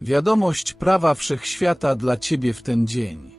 Wiadomość prawa wszechświata dla ciebie w ten dzień.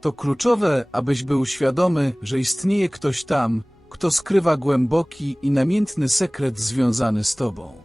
To kluczowe, abyś był świadomy, że istnieje ktoś tam, kto skrywa głęboki i namiętny sekret związany z tobą.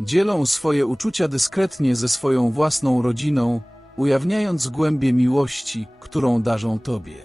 Dzielą swoje uczucia dyskretnie ze swoją własną rodziną, ujawniając głębie miłości, którą darzą tobie.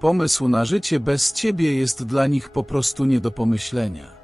Pomysł na życie bez ciebie jest dla nich po prostu nie do pomyślenia.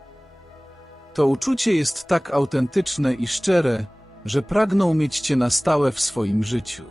To uczucie jest tak autentyczne i szczere, że pragną mieć cię na stałe w swoim życiu.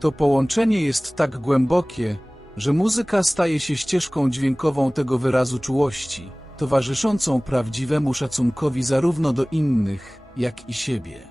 To połączenie jest tak głębokie, że muzyka staje się ścieżką dźwiękową tego wyrazu czułości, towarzyszącą prawdziwemu szacunkowi zarówno do innych, jak i siebie.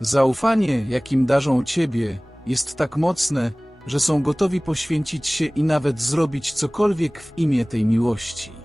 Zaufanie, jakim darzą ciebie, jest tak mocne, że są gotowi poświęcić się i nawet zrobić cokolwiek w imię tej miłości.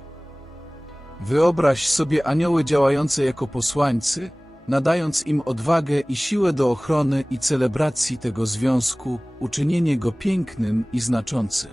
Wyobraź sobie anioły działające jako posłańcy, nadając im odwagę i siłę do ochrony i celebracji tego związku, uczynienie go pięknym i znaczącym.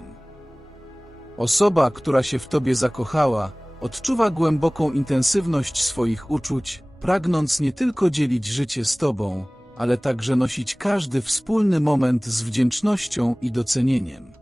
Osoba, która się w tobie zakochała, odczuwa głęboką intensywność swoich uczuć, pragnąc nie tylko dzielić życie z tobą, ale także nosić każdy wspólny moment z wdzięcznością i docenieniem.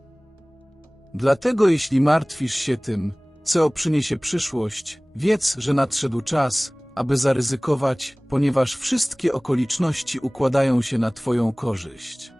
Dlatego jeśli martwisz się tym, co przyniesie przyszłość, wiedz, że nadszedł czas, aby zaryzykować, ponieważ wszystkie okoliczności układają się na Twoją korzyść.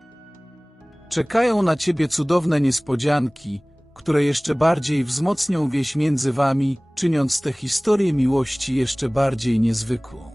Czekają na Ciebie cudowne niespodzianki, które jeszcze bardziej wzmocnią więź między Wami, czyniąc tę historię miłości jeszcze bardziej niezwykłą.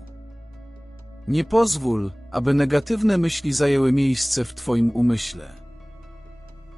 Nie pozwól, aby negatywne myśli zajęły miejsce w Twoim umyśle.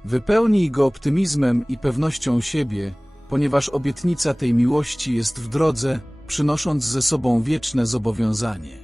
Wypełnij go optymizmem i pewnością siebie, ponieważ obietnica tej miłości jest w drodze, przynosząc ze sobą wieczne zobowiązanie.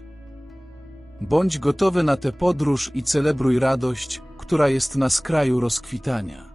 Bądź gotowy na tę podróż i celebruj radość, która jest na skraju rozkwitania.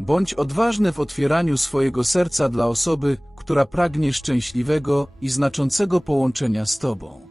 Bądź odważny w otwieraniu swojego serca dla osoby, która pragnie szczęśliwego i znaczącego połączenia z Tobą.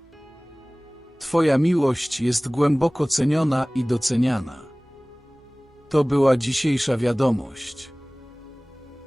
Twoja miłość jest głęboko ceniona i doceniana. To była dzisiejsza wiadomość.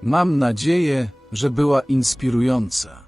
Mam nadzieję, że była inspirująca.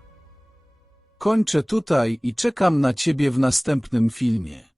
Kończę tutaj i czekam na Ciebie w następnym filmie.